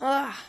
Ah.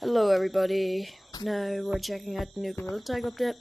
Hello everybody. Now we're checking out the new Gorilla Tag update.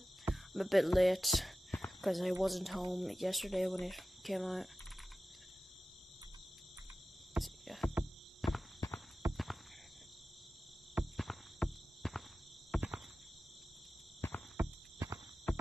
I'm a bit late because I wasn't home yesterday when it came out.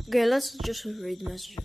Okay, let's just read the message.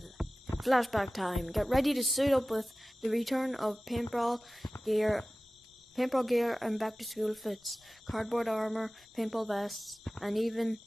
Flashback time. Get ready to suit up with the return of paintball gear, paintball gear and back to school fits, cardboard armor, paintball vests, and even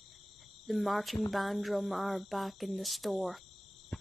the marching band drum are back in the store.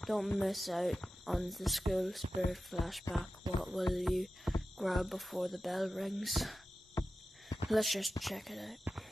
Don't miss out on the school spirit flashback. What will you grab before the bell rings? Let's just check it out.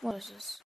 What is this?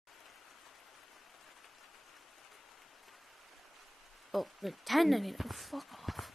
Oh, the 1099. Oh, fuck off.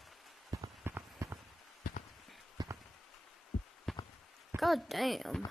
God damn.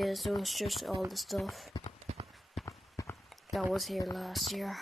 Yeah, so it's just all the stuff that was here last year.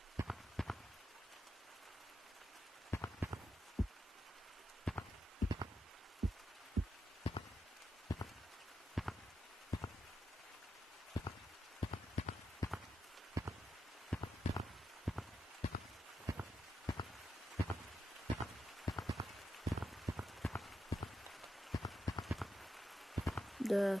The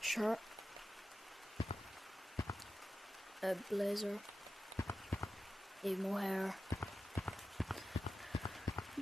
shirt, a blazer, emo hair,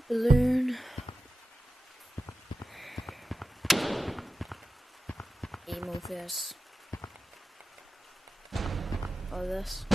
balloon, emo face, all this.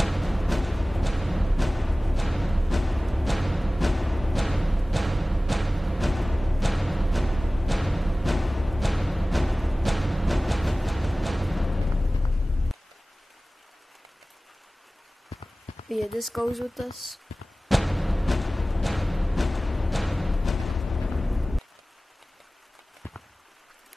But yeah, this goes with this.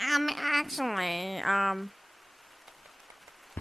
Um, actually, um,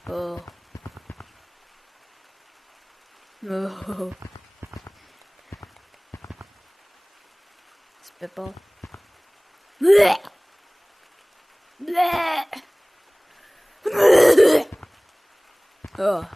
Oh. Oh. Spitball. bleh. Bleh. Oh.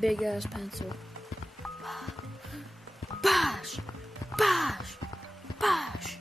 Big ass pencil. Bash! Bash! Bash!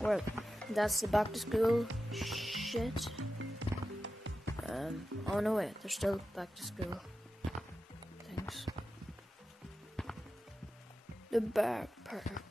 Well, that's the back to school shit. Um, oh no wait, they're still back to school The backpack.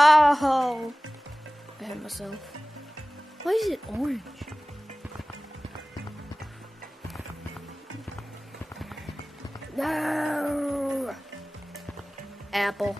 Oh! I hit myself. Why is it orange? No! Apple.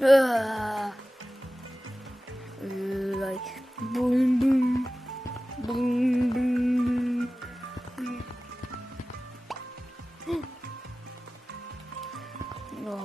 Uh, like boom boom boom.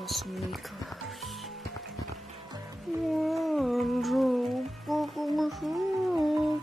Sneakers. Two, buckle my shoes.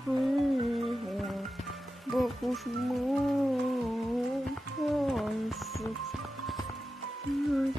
Buckle small. One, six.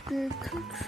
Big kicks.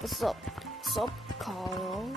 What's up? What's up, Carl?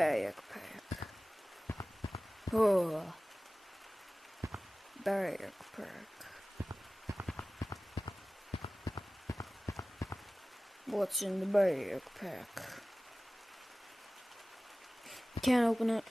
Oh. Backpack. Oh. Backpack. What's in the backpack? Can't open it.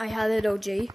I had it OG.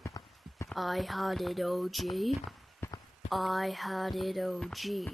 I had it OG. I had it OG.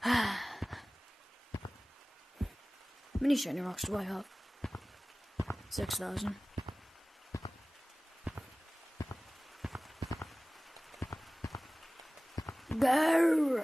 How many shiny rocks do I have? 6,000. Go!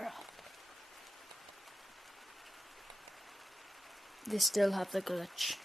They still have the glitch.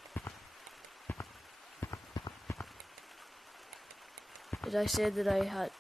Did I say that I had...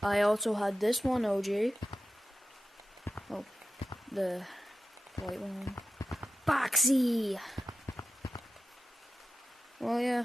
I also had this one, OG. Oh, the white one. Boxy! Well, yeah.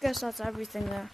Guess that's everything there.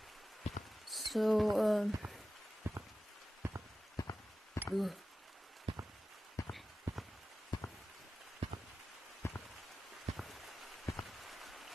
So, um...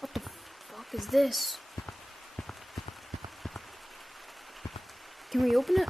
What the fuck is this? Can we open it?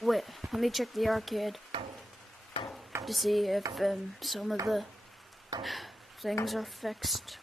Wait, let me check the arcade to see if um, some of the things are fixed.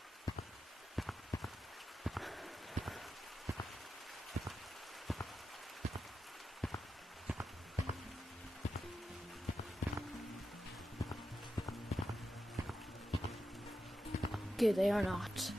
Okay, they are not.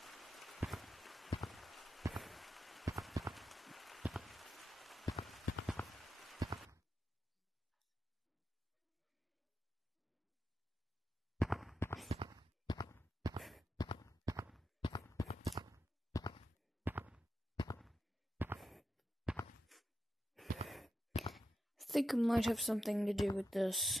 I think it might have something to do with this.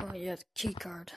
Oh yeah, the key card.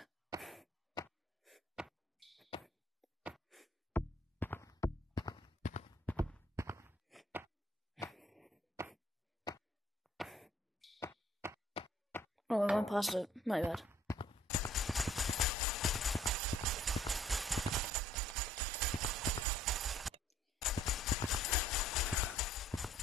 Oh, I went past it. My bad.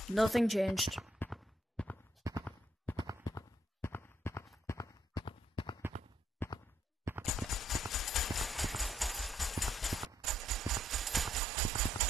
Nothing changed.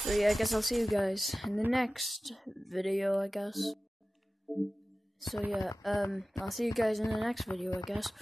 So yeah, I guess I'll see you guys in the next video, I guess. So yeah, um, I'll see you guys in the next video, I guess.